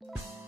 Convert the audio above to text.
you